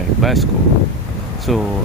my bicycle. So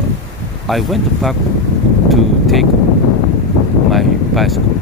I went back to take my bicycle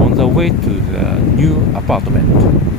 on the way to the new apartment.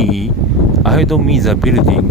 Ahead of me, ahead of me the building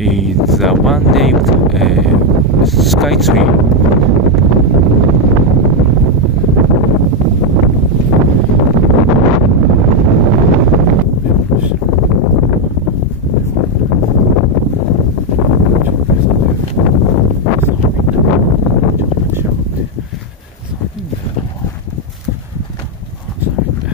is the one named uh, Sky Tree.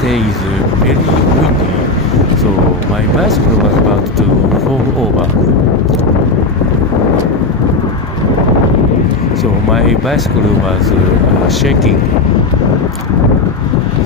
Day is very windy. So my bicycle was about to fall over. So my bicycle was uh, shaking.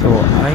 So I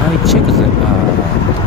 I checked the uh,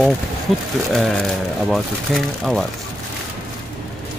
On foot, uh, about 10 hours.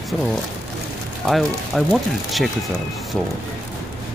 So I I wanted to check the so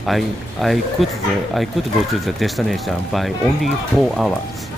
I I could the, I could go to the destination by only 4 hours.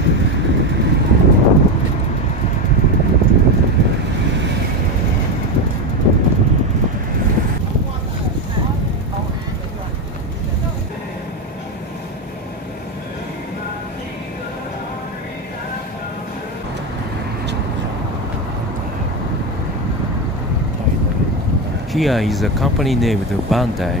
Here is a company named Bandai.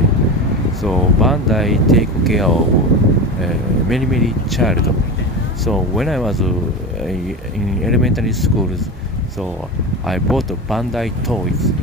So Bandai take care of uh, many many child. So when I was uh, in elementary schools, so I bought Bandai toys.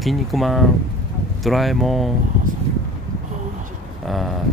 筋肉マン、ドラえもん、あ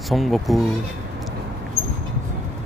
ー孫悟空、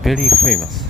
very famous.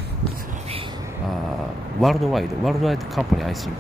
Uh, worldwide, worldwide company, I think.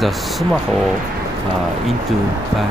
The smaho uh, into by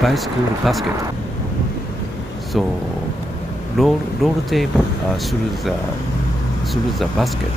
bicycle basket. So roll roll tape uh, through the through the basket